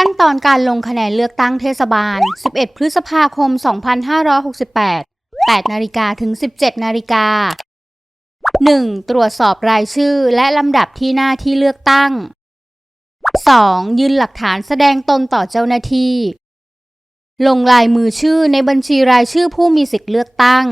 ขั้นตอนการลงคะแนนเลือกตั้งเทศบาล 11 พฤษภาคม 2568 8นาฬิกาถึง 17นาฬิกา 1. ตรวจสอบรายชื่อและลำดับที่หน้าที่เลือกตั้ง 2. ยืนหลักฐานแสดงตนต่อเจ้าหน้าที่ ลงลายมือชื่อในบัญชีรายชื่อผู้มีสิทธิ์เลือกตั้ง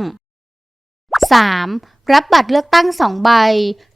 3. รับบัตรเลือกตั้งสองใบ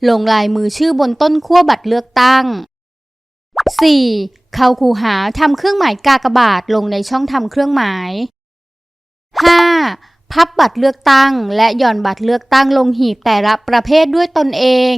ลงลายมือชื่อบนต้นขั้วบัตรเลือกตั้ง 4. เข้าคูหาทำเครื่องหมายกากบาทลงในช่องทำเครื่องหมาย 5. พับบัตรเลือกตั้ง และหย่อนบัตรเลือกตั้งลงหีบแต่ละประเภทด้วยตนเอง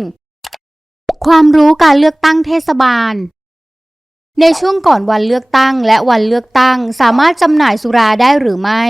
ความรู้การเลือกตั้งเทศบาล ในช่วงก่อนวันเลือกตั้งและวันเลือกตั้งสามารถจำหน่ายสุราได้หรือไม่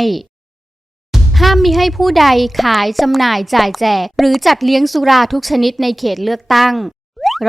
ห้ามมิให้ผู้ใดขายจำหน่ายจ่ายแจก หรือจัดเลี้ยงสุราทุกชนิดในเขตเลือกตั้ง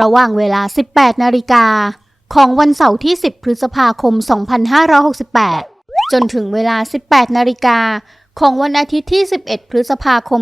ระหว่างเวลา 18 นาฬิกา ของวันเสาร์ที่ 10 พฤษภาคม 2568 จนถึงเวลา 18 นาฬิกาของวันอาทิตย์ที่ 11 พฤษภาคม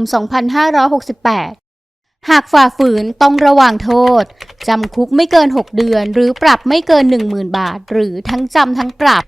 2568 หากฝ่าฝืนต้องระวางโทษ จำคุกไม่เกิน 6 เดือน หรือปรับไม่เกิน 10,000 บาท หรือทั้งจำทั้งปรับ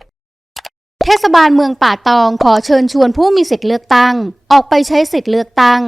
เทศบาลเมืองป่าตองขอเชิญชวนผู้มีสิทธิ์เลือกตั้ง ออกไปใช้สิทธิ์เลือกตั้ง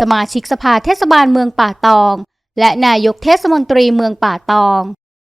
สมาชิกสภาเทศบาลเมืองป่าตอง และนายกเทศมนตรีเมืองป่าตอง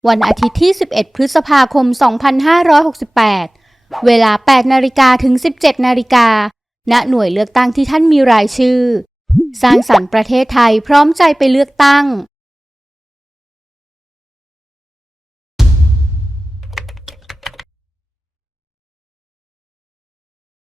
วันอาทิตย์ที่ 11 พฤษภาคม 2568 เวลา 8 นาฬิกาถึง 17 นาฬิกา ณ หน่วยเลือกตั้งที่ท่านมีรายชื่อ สร้างสรรค์ประเทศไทยพร้อมใจไปเลือกตั้ง